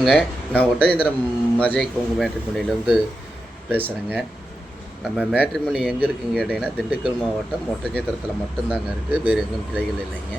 வணக்கங்க நான் ஒட்டயந்திரம் மஜை கொங்கு மேட்ரிமணிலேருந்து பேசுகிறேங்க நம்ம மேட்ரிமணி எங்கே இருக்குன்னு கேட்டிங்கன்னா திண்டுக்கல் மாவட்டம் ஒட்டச்சத்திரத்தில் மட்டும்தாங்க இருக்குது வேறு எங்கும் கிளைகள் இல்லைங்க.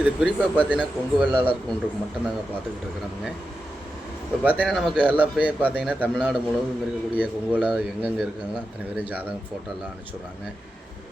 இது குறிப்பாக பார்த்தீங்கன்னா கொங்கு வெள்ளாளர் ஒன்றுக்கு மட்டும்தாங்க பார்த்துக்கிட்டு இருக்கிறோமுங்க. இப்போ பார்த்தீங்கன்னா நமக்கு எல்லா பேர் பார்த்தீங்கன்னா தமிழ்நாடு முழுவதும் இருக்கக்கூடிய கொங்கு வெள்ளாளர் எங்கெங்கே இருக்காங்களோ அத்தனை பேரும் ஜாதகம் ஃபோட்டோலாம் அனுப்பிச்சுட்றாங்க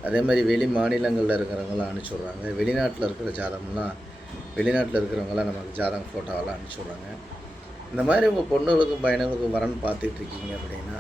அதே மாதிரி வெளி மாநிலங்களில் இருக்கிறவங்களாம் அனுப்பிச்சுட்றாங்க வெளிநாட்டில் இருக்கிற ஜாதகம்லாம் வெளிநாட்டில் இருக்கிறவங்களாம் நமக்கு ஜாதகம் ஃபோட்டோவெல்லாம் அனுப்பிச்சுட்றாங்க இந்த மாதிரி உங்கள் பொண்ணுகளுக்கும் பையனுங்களுக்கும் வரன்னு பார்த்துட்டு இருக்கீங்க அப்படின்னா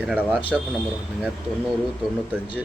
என்னோடய வாட்ஸ்அப் நம்பர் வந்துங்க தொண்ணூறு தொண்ணூத்தஞ்சு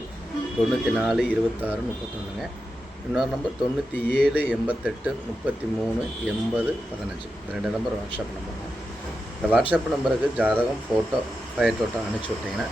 தொண்ணூற்றி நாலு இருபத்தாறு முப்பத்தொன்றுங்க இன்னொரு நம்பர் தொண்ணூற்றி ஏழு எண்பத்தெட்டு முப்பத்தி மூணு எண்பது பதினஞ்சு. இந்த ரெண்டு நம்பர் வாட்ஸ்அப் நம்பருங்க இந்த வாட்ஸ்அப் நம்பருக்கு ஜாதகம் ஃபோட்டோ ஃபயட்டோட்டோ அனுப்பிச்சி விட்டிங்கன்னா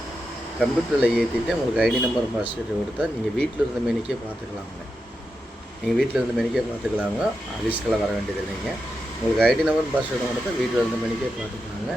கம்ப்யூட்டரில் ஏற்றிட்டு உங்களுக்கு ஐடி நம்பர் பாஸ்வேர்டு கொடுத்தா நீங்கள் வீட்டில் இருந்த மேனிக்கே பார்த்துக்கலாங்க நீங்கள் வீட்டில் இருந்த மேனிக்கே பார்த்துக்கலாங்க. ஆஃபீஸ்க்கெல்லாம் வர வேண்டியது இல்லைங்க உங்களுக்கு ஐடி நம்பர் பாஸ்வேர்டு மட்டும் வீட்டில் இருந்த மணிக்கே பார்த்துக்கலாங்க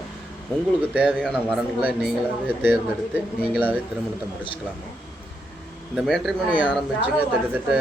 உங்களுக்கு தேவையான வரன்களை நீங்களாகவே தேர்ந்தெடுத்து நீங்களாகவே திருமணத்தை முடிச்சுக்கலாங்க இந்த மேட்ரிமணி ஆரம்பிச்சுங்க கிட்டத்தட்ட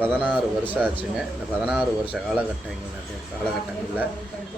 பதினாறு வருஷம் ஆச்சுங்க. இந்த பதினாறு வருஷ காலகட்டங்கள் காலகட்டங்களில்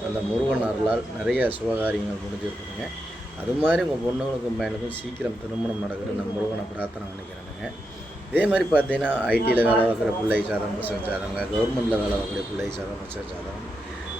அந்த முருகன் அருளால் நிறைய சுபகாரியங்கள் முடிஞ்சிருக்குங்க அது மாதிரி உங்கள் பொண்ணுங்களுக்கும் பையனுக்கும் சீக்கிரம் திருமணம் நடக்கிற இந்த முருகனை பிரார்த்தனை பண்ணிக்கிறானுங்க. இதே மாதிரி பார்த்தீங்கன்னா ஐடியில் வேலை பார்க்குற பிள்ளை சாதம் பசங்க சாதவங்க கவர்மெண்ட்டில் வேலை பார்க்குற பிள்ளை சாதம் பசங்க சாதம்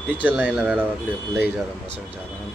டீச்சர் லைனில் வேலை பார்க்கக்கூடிய பிள்ளை ஜாதகம் பசங்க ஜாதகம்.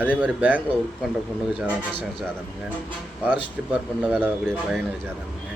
அதே மாதிரி பேங்க்கில் ஒர்க் பண்ணுற பொண்ணுக்கு ஜாதகம் பசங்க ஜாதகங்க. ஃபாரஸ்ட் டிபார்ட்மெண்ட்டில் வேலை பார்க்கக்கூடிய பையனுக்கு ஜாதகங்க.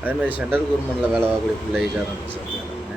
அதே மாதிரி சென்ட்ரல் கவர்மெண்ட்டில் வேலை பார்க்கக்கூடிய பிள்ளை ஜாதகம் பசங்க ஜாதகங்க.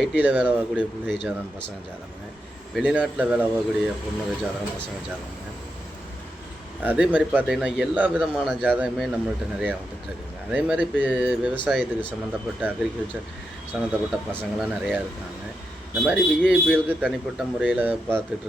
ஐடியில் வேலை பார்க்கக்கூடிய பிள்ளை ஜாதகம் பசங்க ஜாதகங்க. வெளிநாட்டில் வேலை பார்க்கக்கூடிய பொண்ணுக்கு ஜாதகம் பசங்க ஜாதகங்க. அதே மாதிரி பார்த்தீங்கன்னா எல்லா விதமான ஜாதகமே நம்மள்ட்ட நிறையா வந்துட்டுருக்குங்க அதே மாதிரி இப்போ விவசாயத்துக்கு சம்மந்தப்பட்ட அக்ரிகல்ச்சர் சம்மந்தப்பட்ட பசங்களாம் நிறையா இருக்காங்க. இந்த மாதிரி விஐபிகளுக்கு தனிப்பட்ட முறையில் பார்த்துட்டு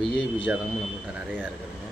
விஐபி ஜாதகமும் நம்மகிட்ட நிறையா இருக்குதுங்க.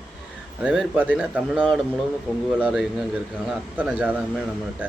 அதேமாதிரி பார்த்திங்கன்னா தமிழ்நாடு முழுவதும் கொங்கு விளாட எங்கெங்கே இருக்காங்களோ அத்தனை ஜாதகமே நம்மள்கிட்ட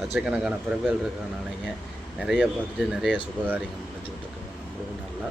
லட்சக்கணக்கான பிறவைகள் இருக்கிறனாலங்க நிறைய பார்த்துட்டு நிறைய சுபகாரியங்கள் முடிஞ்சுக்கிட்டு இருக்குங்க நம்மளும் நல்லா.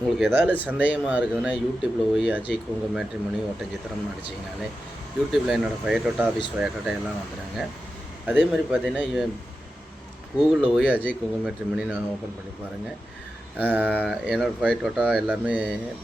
உங்களுக்கு ஏதாவது சந்தேகமாக இருக்குதுன்னா யூடியூப்பில் போய் அஜய் கொங்கு மேட்ரிமணி சித்திரம் நடிச்சிங்கனாலே யூடியூப்பில் என்னோடய ஃபயட்டோட்டா ஆஃபீஸ் ஃபயட்டோட்டா எல்லாம் வந்துடுறாங்க அதே மாதிரி கூகுளில் போய் அஜய் கொங்கு மேட்ரிமணி நான் ஓப்பன் பண்ணி பாருங்கள் என்னோடய ஃபைட்டோட்டா எல்லாமே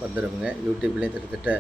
வந்துடுங்க யூடியூப்லேயும் கிட்டத்தட்ட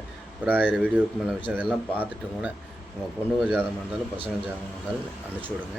ஒரு ஆயிரம் வீடியோக்கு மேலே வச்சு அதெல்லாம் பார்த்துட்டு கூட உங்கள் பொண்ணுங்க ஜாதகமாக இருந்தாலும் பசங்க ஜாதகமாக இருந்தாலும் அனுப்பிச்சி விடுங்க.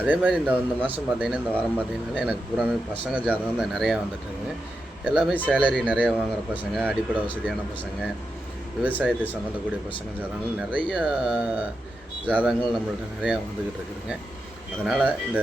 அதே மாதிரி இந்த இந்த மாதம் பார்த்தீங்கன்னா இந்த வாரம் பார்த்தீங்கன்னாலே எனக்கு பூராமே பசங்க ஜாதகம் தான் நிறையா வந்துட்டுருங்க எல்லாமே சேலரி நிறையா வாங்குகிற பசங்க அடிப்படை வசதியான பசங்க விவசாயத்தை சம்மந்தக்கூடிய பசங்க ஜாதகங்கள் நிறையா ஜாதகங்கள் நம்மள்ட்ட நிறையா வந்துக்கிட்டு இருக்குதுங்க. அதனால் இந்த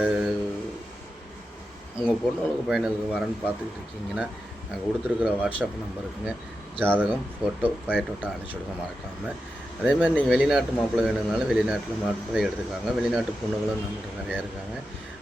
உங்கள் பொண்ணுங்களுக்கு பையனுக்கு வரேன்னு பார்த்துக்கிட்டு இருக்கீங்கன்னா நாங்கள் கொடுத்துருக்குற வாட்ஸ்அப் நம்பருக்குங்க ஜாதகம் ஃபோட்டோ பயட்டோட்டா அனுப்பிச்சி விடுங்க மறக்காமல் அதேமாதிரி நீங்கள் வெளிநாட்டு மாப்பிள்ளை வேணும்னாலும் வெளிநாட்டில் மாப்பிள்ளை எடுத்துக்காங்க வெளிநாட்டு பொண்ணுகளும் நம்மகிட்ட நிறையா இருக்காங்க.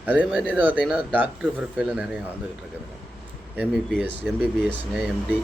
அதே மாதிரி இது பார்த்திங்கன்னா டாக்டர் ப்ரொஃபைலில் நிறையா வந்துக்கிட்டு இருக்குதுங்க. எம்பிபிஎஸ் எம்பிபிஎஸ்ங்க எம்டி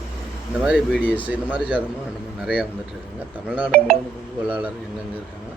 இந்த மாதிரி பிடிஎஸ் இந்த மாதிரி ஜாதகமாக நம்ம நிறையா வந்துட்டுருக்குங்க தமிழ்நாடு முழுவதும் வேளாளர் எங்கெங்கே இருக்காங்க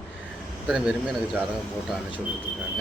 அத்தனை பேருமே எனக்கு ஜாதகம் போட்டு அனுப்பிச்சி கொடுத்துருக்காங்க.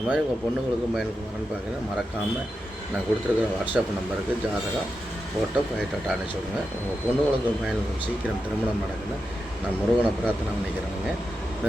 இந்த மாதிரி உங்கள் பொண்ணுங்களுக்கும் பையனுக்கும் வரணும்னு பார்த்தீங்கன்னா மறக்காமல் நான் கொடுத்துருக்குற வாட்ஸ்அப் நம்பருக்கு ஜாதகம் ஃபோட்டோ பயோட்டோட்டோ அனுப்பிச்சுடுங்க உங்கள் பொண்ணுங்களுக்கும் பையனுக்கும் சீக்கிரம் திருமணம் நடக்குதுன்னு நான் முருகனை பிரார்த்தனை பண்ணிக்கிறேங்க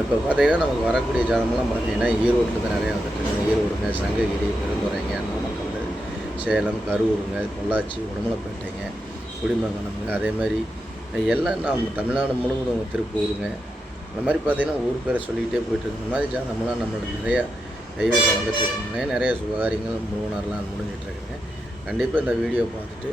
இப்போ பார்த்தீங்கன்னா நமக்கு வரக்கூடிய ஜாதகம்லாம் பார்த்தீங்கன்னா ஈரோட்டில் நிறையா வந்துட்டுருக்குங்க ஈரோடுங்க சங்ககிரி பெருந்துறைங்க நாமக்கல் சேலம் கரூருங்க பொள்ளாச்சி உடமலைப்பேட்டைங்க குடிமங்கலம்ங்க அதே மாதிரி எல்லாம் நம்ம தமிழ்நாடு முழுவதும் திருப்பூருங்க. இந்த மாதிரி பார்த்தீங்கன்னா ஊர் பேரை சொல்லிக்கிட்டே போயிட்டுருக்கு இந்த மாதிரி ஜாதகம்லாம் நம்மளோட நிறையா கைவசம் வந்துட்டுருக்குங்க நிறைய சுபகாரியங்கள் முழுவனர்லாம் முடிஞ்சிட்ருக்குங்க கண்டிப்பாக இந்த வீடியோ பார்த்துட்டு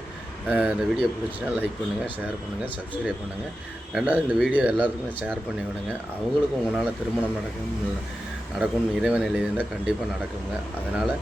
இந்த வீடியோ பிடிச்சினா லைக் பண்ணுங்கள் ஷேர் பண்ணுங்கள் சப்ஸ்கிரைப் பண்ணுங்கள் ரெண்டாவது இந்த வீடியோ எல்லாத்துக்குமே ஷேர் பண்ணி விடுங்க. அவங்களுக்கும் உங்களால் திருமணம் நடக்கும் நடக்கும்னு இறைவன் எழுதியிருந்தால் கண்டிப்பாக நடக்குங்க. அதனால்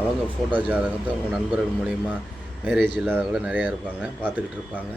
அவங்க ஃபோட்டோ ஜாதகத்தை உங்கள் நண்பர்கள் மூலிமா மேரேஜ் இல்லாதவங்கள நிறையா இருப்பாங்க பார்த்துக்கிட்டு இருப்பாங்க.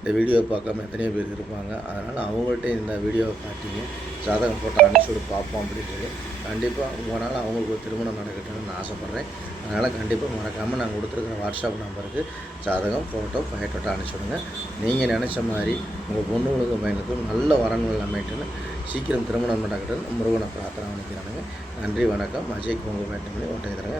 இந்த வீடியோ பார்க்காம எத்தனையோ பேர் இருப்பாங்க. அதனால் அவங்கள்ட்ட இந்த வீடியோவை காட்டிங்க. ஜாதகம் போட்டு அனுப்பிச்சு பார்ப்போம் அப்படின்னு சொல்லி. கண்டிப்பாக உங்களால் அவங்களுக்கு ஒரு திருமணம் நடக்கட்டும்னு நான் ஆசைப்பட்றேன். அதனால் கண்டிப்பாக மறக்காமல் நான் கொடுத்துருக்குற வாட்ஸ்அப் நம்பருக்கு ஜாதகம் ஃபோட்டோ ஃபயட்டோட்டோ அனுப்பிச்சுடுங்க நீங்கள் நினச்ச மாதிரி உங்கள் பொண்ணுகளுக்கு பையனுக்கும் நல்ல வரன்கள் அமைட்டுன்னு சீக்கிரம் திருமணம் நடக்கட்டும். முருகனை பிரார்த்தனை பண்ணிக்கிறானுங்க. நன்றி வணக்கம். அஜய் கோங்க பேட்டை பண்ணி ஓட்டை தரங்க.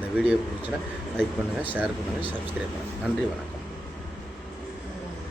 இந்த வீடியோ பிடிச்சினா லைக் பண்ணுங்கள் ஷேர் பண்ணுங்கள் சப்ஸ்கிரைப் பண்ணுங்கள் நன்றி வணக்கம்.